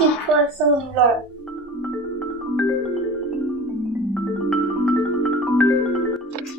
petit poisson blanc.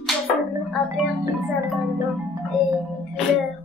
Poisson blanc a perdu sa maman et pleure.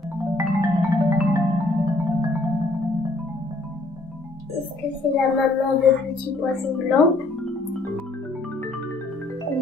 Est-ce que c'est la maman de petit poisson blanc?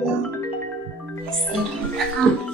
Non. C'est grand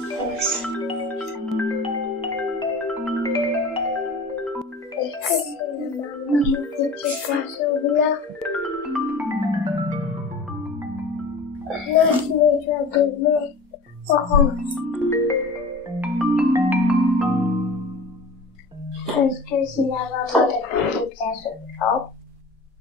Est-ce que c'est la maman du petit poisson blanc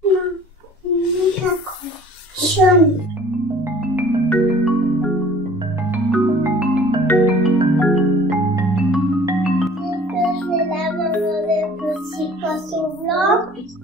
Non, je n'ai pas de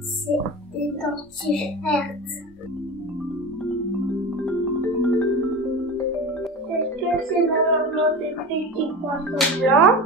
c'est des tortues vertes. Est-ce que c'est la maman des petits poissons blancs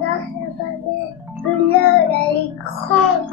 Non, c'est pas des bleus, elle est grande.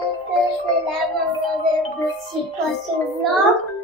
Est-ce que c'est la maman des petits poissons blancs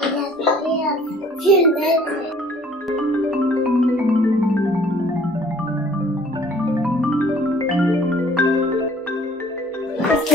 il avait un violet. Est-ce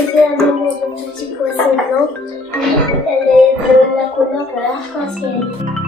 c'est la maman de petit poisson blanc Elle est de la couleur de l'arc-en-ciel.